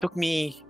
took me,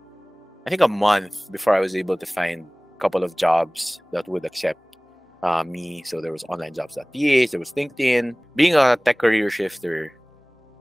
I think, a month before I was able to find a couple of jobs that would accept uh, me. So there was onlinejobs.ph, there was LinkedIn. Being a tech career shifter,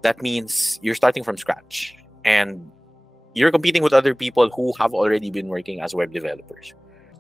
that means you're starting from scratch and you're competing with other people who have already been working as web developers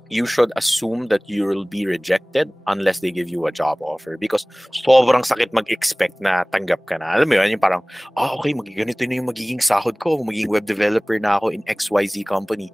you should assume that you will be rejected unless they give you a job offer because sobrang sakit mag-expect na tanggap ka na. Alam mo yun, yung parang, ah, okay, ganito na yung magiging sahod ko, magiging web developer na ako in XYZ company.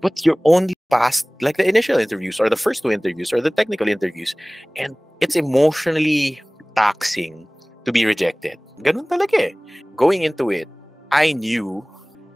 But you're only past like the initial interviews or the first two interviews or the technical interviews and it's emotionally taxing to be rejected. Ganun talaga eh. Going into it, I knew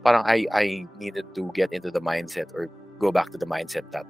parang I, I needed to get into the mindset or go back to the mindset that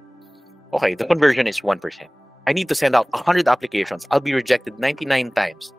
okay, the conversion is 1%. I need to send out 100 applications. I'll be rejected 99 times,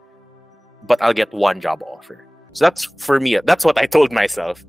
but I'll get one job offer. So that's for me, that's what I told myself.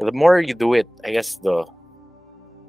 The more you do it, I guess the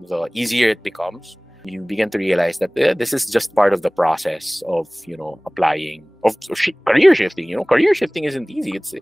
the easier it becomes. You begin to realize that eh, this is just part of the process of you know applying of career shifting. You know, career shifting isn't easy. It's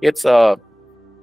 it's a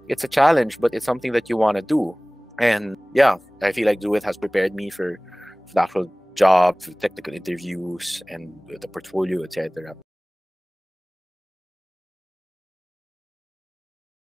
it's a challenge, but it's something that you want to do. And yeah, I feel like Zuitt has prepared me for, for the actual job, technical interviews, and the portfolio, etc.